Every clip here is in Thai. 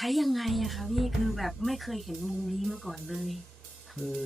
ใช้ยังไงอะคะพี่คือแบบไม่เคยเห็นมุมนี้มาก่อนเลย คือ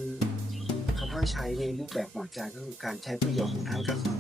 คำว่าใช้ในรูปแบบของอาจารย์ก็คือการใช้ประโยชน์ของท่านก็คือ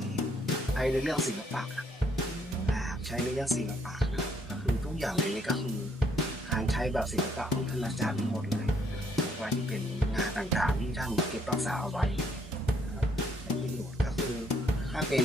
ใช้ในเรื่องศิลปะอ่าใช้ในเรื่องศิลปะนะก็คือทุกอย่างในนี้ก็คือการใช้แบบศิลปะของท่านอาจารย์ทั้งหมดเลยไว้ที่เป็นงานต่างๆที่ท่านเก็บรักษาเอาไว้นะครับใช้ประโยชน์ก็คือถ้าเป็น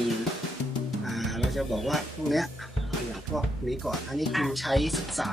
อ่าเราจะบอกว่าพวกเนี้ยอาอย่างพวกนี้ก่อนอันนี้คือใช้ศึกษา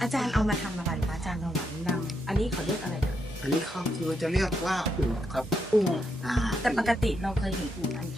อาจารย์เอามาทำอะไรคะอาจารย์เอาหลังดำอันนี้เขาเรียกอะไรคะอันนี้เขาคือจะเรียกว่าอู่ครับอู่อ่าแต่ปกติเราเคยเห็นอู่อันนี้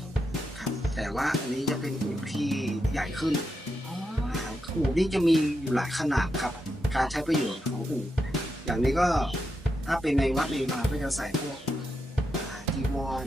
ครับแต่ว่าอันนี้จะเป็นหูที่ใหญ่ขึ้นอ๋อหูนี่จะมีอยู่หลายขนาดครับ การใช้ประโยชน์ของหูอย่างนี้ก็ถ้าเป็นในวัดในวาก็จะใส่พวกอ่าจีวร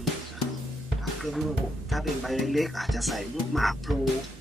อ่าเครื่องลูกถ้าเป็นใบเล็กๆอาจจะใส่ลูกหมากพลูค่ะอ่า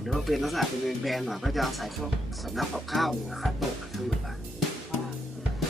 หรือว่าเป็นลักษณะเป็นแบนๆหน่อยก็จะใส่พวกสำนักกับข้าวขันโตกทั้งหมดอะ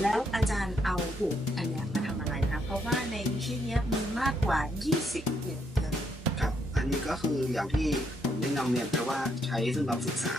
แล้วอาจารย์เอาอู่อันเนี้ยมาทำอะไรคะเพราะว่าในที่เนี้ยมีมากกว่า 20อู่เลยครับ อันนี้ก็คืออย่างที่ผมได้นำเรียนไปว่าใช้สำหรับศึกษา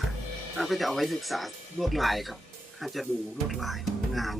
ท่านก็จะเอาไว้ศึกษาลวดลายครับท่านจะดูลวดลายของงาน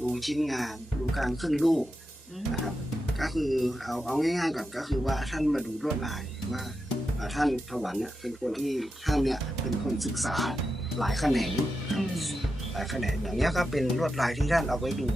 ดูชิ้นงาน ดูการขึ้นรูปอืมนะครับ ก็คือเอาเอาง่ายๆก่อนก็คือว่าท่านมาดูลวดลายว่าอ่า ท่านถวันเนี่ยเป็นคนที่ท่านเนี่ยเป็นคนศึกษาหลายแขนงอืมหลายแขนงอย่างเนี้ยก็เป็นลวดลายที่ท่านเอาไว้ดู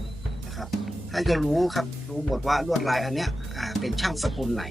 นะครับท่านจะรู้ครับรู้หมดว่าลวดลายอันเนี้ยอ่าเป็นช่างสกุลไหน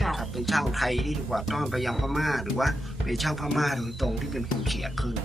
ค่ะครับเป็นช่างไทยที่ถูกกว่าต้องไปยังพม่า หรือว่าเป็นช่างพม่าโดยตรงที่เป็นคนเขียนขึ้น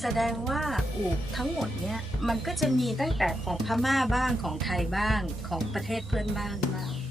แสดงว่าอู่ทั้งหมดเนี้ยมันก็จะมีตั้งแต่ของพม่าบ้างของไทยบ้างของประเทศเพื่อนบ้างบ้างครับ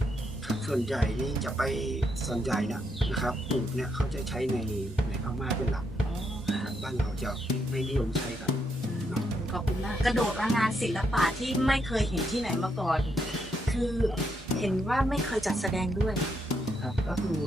ส่วนใหญ่นี่จะไปส่วนใหญ่เนี่ยนะครับปลูกเนี่ยเขาจะใช้ในในพม่าเป็นหลักอ๋อนะครับบ้านเราจะไม่นิยมใช้กันขอบคุณมากกระโดดมางานศิลปะที่ไม่เคยเห็นที่ไหนมาก่อน คือเห็นว่าไม่เคยจัดแสดงด้วยครับก็คือ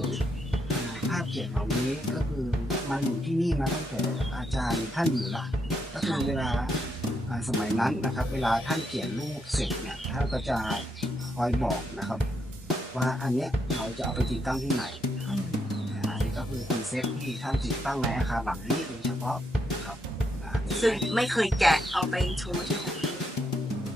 อ่าภาพเขียนเหล่านี้ก็คือมันอยู่ที่นี่มาตั้งแต่อาจารย์ท่านอยู่ละก็คือเวลาอ่าสมัยนั้นนะครับ เวลาท่านเขียนรูปเสร็จเนี่ยท่านก็จะคอยบอกนะครับ ว่าอันเนี้ยเราจะเอาไปติดตั้งที่ไหนอันนี้ก็คือเป็นเซตที่ท่านติดตั้งในอาคารหลังนี้โดยเฉพาะนะครับอ่าซึ่งไม่เคยแกะเอาไปโชว์ที่ไหน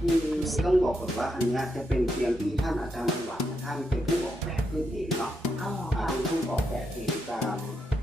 คือต้องบอกก่อนว่าอันเนี้ยจะเป็นเพียงที่ท่านอาจารย์หวังท่านเป็นผู้ออกแบบขึ้นเองเนาะอ๋ออ่าเป็นผู้ออกแบบเองตาม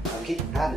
ความคิดของท่าน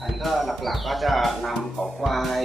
อันนี้ก็หลักๆก็จะนำขอควาย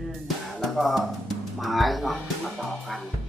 อืมอ่าแล้วก็ไม้เนาะมาต่อกันนะครับ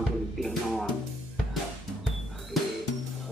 ทำเป็นเตียงนอนนะครับอ่าคือ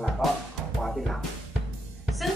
หลักก็ขอควาเป็นหลักซึ่ง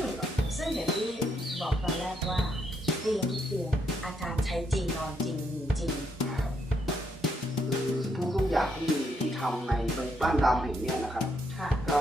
ซึ่งอย่างที่บอกตอนแรกว่าเตียงที่เตียงอาจารย์ใช้จริงนอนจริงอยู่จริงคือทุกอย่างที่ที่ทำในบ้านดำแห่งนี้นะครับก็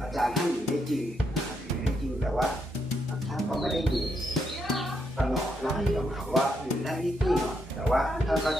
อาจารย์ท่านอยู่ได้จริงนะครับอยู่ได้จริงแต่ว่าท่านก็ไม่ได้อยู่ตลอดนะต้องถามว่าอยู่ได้นิดหน่อยแต่ว่าท่านก็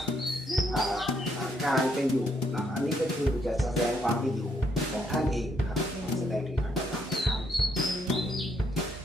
การเป็นอยู่นะอันนี้ก็คือจะแสดงความเป็นอยู่ของท่านเองครับแสดงถึงการกระทำของท่าน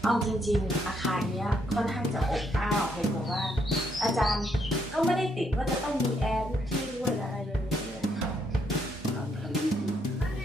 เอาจริง ๆ อาคารเนี้ยค่อนข้างจะอบอ้าวเห็นบอกว่า อาจารย์ก็ไม่ได้ติดว่าจะต้องมีแอร์ทุกที่ด้วยอะไรเลยครับท่านที่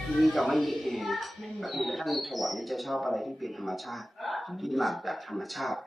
ที่นี่จะไม่มีเองไม่มีก็แอคือร์ท่านถวายจะชอบอะไรที่เป็นธรรมชาติ ที่มาจากธรรมชาติ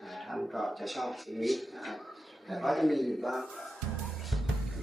อ่าท่านก็จะชอบสิ่งนี้นะครับแต่ก็จะมีอยู่บ้าง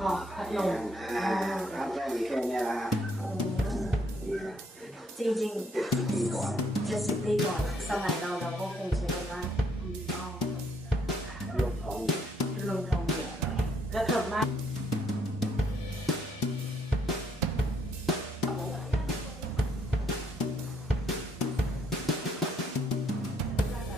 อ๋อพัดลมอ่าท่านได้มีแค่เนี้ยนะฮะจริงเจ็ดสิบปีก่อน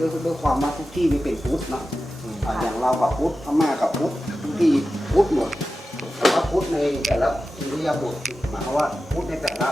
ด้วยด้วยความว่าทุกที่นี่เป็นพุทธเนาะอ่าอย่างเรากับพุทธพม่ากับพุทธทุกที่พุทธหมดแต่ว่าพุทธในแต่ละอิริยาบถหมายความว่าพุทธในแต่ละ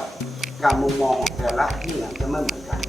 การมุมมองของแต่ละที่เนี่ยจะไม่เหมือนกัน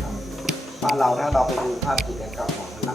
ครับบ้านเราถ้าเราไปดูภาพกิจกรรมของคณะ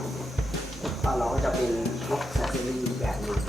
บ้านเราก็จะเป็นนกแสกรีแบบหนึง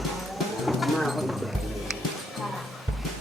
พม่าก็อีกแบบหนึงค่ะ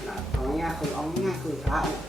นะเอาง่ายๆคือเอาง่ายๆคือพระเนี่ย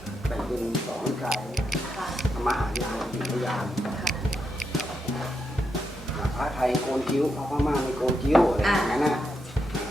พระไทยโกนคิ้วพระพม่าไม่โกนคิ้วอะไรอย่างนั้นนะอ่า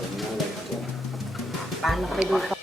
อย่างนั้นเลยครับผมเราไปดูต่อ